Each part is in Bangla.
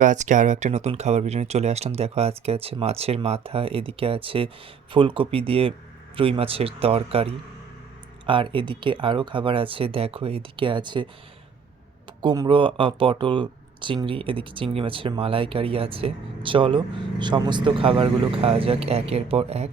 আজকে আরও একটা নতুন খাবার নিয়ে চলে আসলাম। দেখো, আজকে আছে মাছের মাথা, এদিকে আছে ফুলকপি দিয়ে রুই মাছের তরকারি, আর এদিকে আরও খাবার আছে। দেখো, এদিকে আছে কুমড়ো পটল, চিংড়ি, এদিকে চিংড়ি মাছের মালাইকারি আছে। চলো, সমস্ত খাবারগুলো খাওয়া যাক একের পর এক।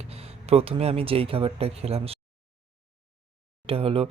প্রথমে আমি যেই খাবারটা খেলাম, সেটা হলো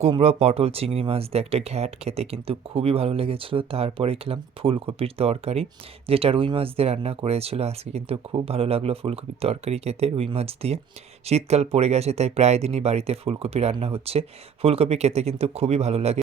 কুমড়ো, পটল, চিংড়ি মাছ দিয়ে একটা ঘ্যাট খেতে কিন্তু খুবই ভালো লেগেছিলো। তারপরে খেলাম ফুলকপির তরকারি, যেটা রুই মাছ দিয়ে রান্না করেছিল। আজকে কিন্তু খুব ভালো লাগল ফুলকপির তরকারি খেতে রুই মাছ দিয়ে। শীতকাল পড়ে গেছে, তাই প্রায় দিনই বাড়িতে ফুলকপি রান্না হচ্ছে। ফুলকপি খেতে কিন্তু খুবই ভালো লাগে।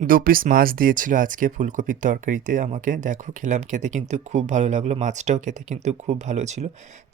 দু পিস মাছ দিয়েছিল আজকে ফুলকপির তরকারিতে, আমাকে। দেখো, খেলাম খেতে কিন্তু খুব ভালো লাগল, মাছটাও খেতে কিন্তু খুব ভালো ছিল।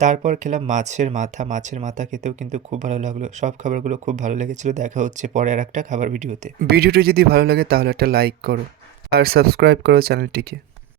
তারপর খেলাম মাছের মাথা মাছের মাথা খেতেও কিন্তু খুব ভালো লাগল, সব খাবারগুলো খুব ভালো লেগেছিলো, দেখা হচ্ছে পরে আর একটা খাবার ভিডিওতে। ভিডিওটি যদি ভালো লাগে তাহলে একটা লাইক করো আর সাবস্ক্রাইব করো চ্যানেলটিকে।